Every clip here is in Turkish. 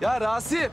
Ya Rasim.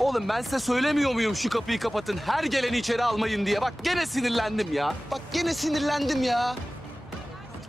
Oğlum ben size söylemiyor muyum şu kapıyı kapatın, her geleni içeri almayın diye. Bak gene sinirlendim ya. Bak gene sinirlendim ya.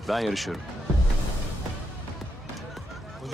Ben yarışıyorum.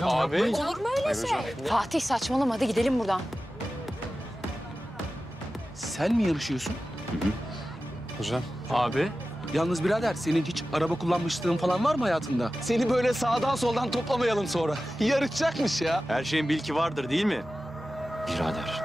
Abi. Olur mu öyle şey? Fatih saçmalama hadi gidelim buradan. Sen mi yarışıyorsun? Hocam. Abi. Yalnız birader senin hiç araba kullanmışlığın falan var mı hayatında? Seni böyle sağdan soldan toplamayalım sonra. Yarışacakmış ya. Her şeyin bilki vardır değil mi? Birader.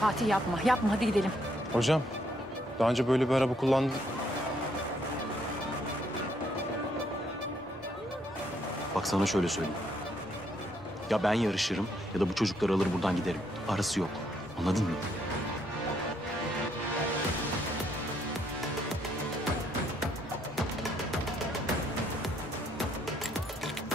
Fatih yapma yapma hadi gidelim. Hocam. Daha önce böyle bir araba kullandı. Bak sana şöyle söyleyeyim. Ya ben yarışırım ya da bu çocukları alır buradan giderim. Arası yok. Anladın mı?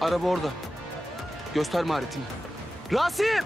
Araba orada. Gösterme aletini. Rasim!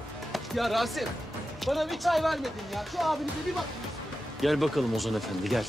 Ya Rasim, bana bir çay vermedin ya. Şu abinize bir bak. Gel bakalım Ozan Efendi gel.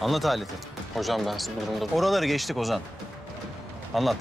Anlat aleti. Hocam ben bu durumda... Oraları geçtik Ozan. Anlat.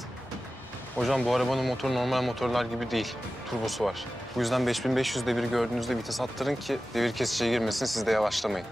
Hocam bu arabanın motoru normal motorlar gibi değil. Turbosu var. Bu yüzden 5500 devir gördüğünüzde vites attırın ki devir kesiciye girmesin, siz de yavaşlamayın.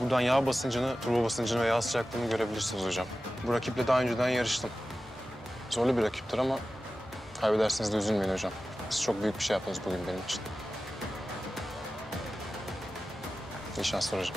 Buradan yağ basıncını, turbo basıncını ve yağ sıcaklığını görebilirsiniz hocam. Bu rakiple daha önceden yarıştım. Zorlu bir rakiptir ama kaybederseniz de üzülmeyin hocam. Siz çok büyük bir şey yaptınız bugün benim için. İyi şanslar hocam.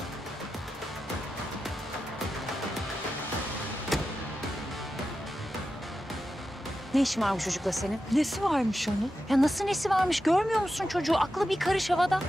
Ne işin var bu çocukla senin? Nesi varmış onun? Ya nasıl nesi varmış görmüyor musun çocuğu? Aklı bir karış havada.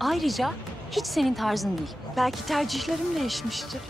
Ayrıca hiç senin tarzın değil. Belki tercihlerim değişmiştir.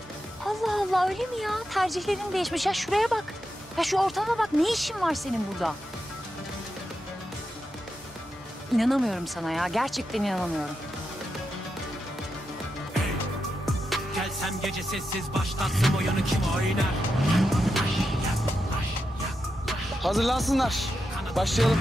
Allah Allah öyle mi ya? Tercihlerin değişmiş. Ya şuraya bak. Ya şu ortama bak. Ne işin var senin burada? İnanamıyorum sana ya. Gerçekten inanamıyorum. Gelsem gece sessiz başlatsam oyunu kim oynar? Hazırlansınlar. Başlayalım.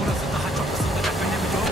Burası daha çok ısınacak önemi yok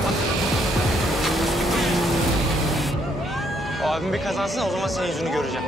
Abim bir kazansın o zaman senin yüzünü göreceğim.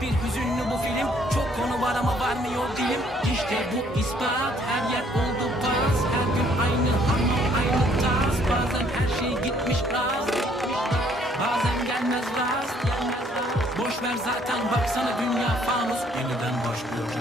Bir hüzünlü bu film Çok konu var ama varmıyor dilim İşte bu ispat her yer oldu baz Her gün aynı hamle aynı tarz Bazen her şey gitmiş raz Bazen gelmez raz Boş ver zaten baksana dünya fanus Yeniden başlıyoruz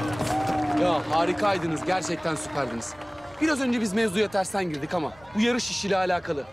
Ya harikaydınız. Gerçekten süperdiniz. Biraz önce biz mevzuya tersten girdik ama bu yarış işiyle alakalı.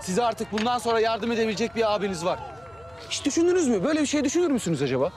Size artık bundan sonra yardım edebilecek bir abiniz var. Hiç düşündünüz mü? Böyle bir şey düşünür müsünüz acaba?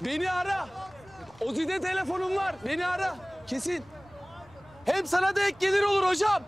Beni ara. Ozi'de telefonum var. Beni ara. Kesin. Hem sana da ek gelir olur hocam.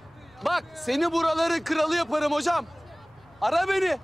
Bak seni buraların kralı yaparım hocam. Ara beni.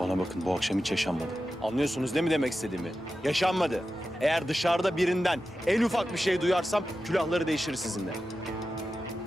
Bana bakın bu akşam hiç yaşanmadı. Anlıyorsunuz değil mi demek istediğimi? Yaşanmadı. Eğer dışarıda birinden en ufak bir şey duyarsam külahları değişir sizinle.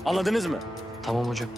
Anladınız mı? Tamam hocam.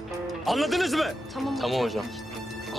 Anladınız mı? Tamam. Tamam hocam.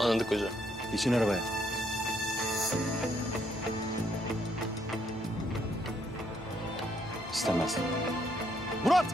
Anladık hocam. Geçin arabaya. istemez. Murat!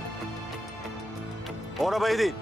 O arabayı değil.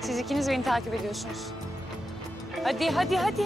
Siz ikiniz beni takip ediyorsunuz. Hadi hadi hadi.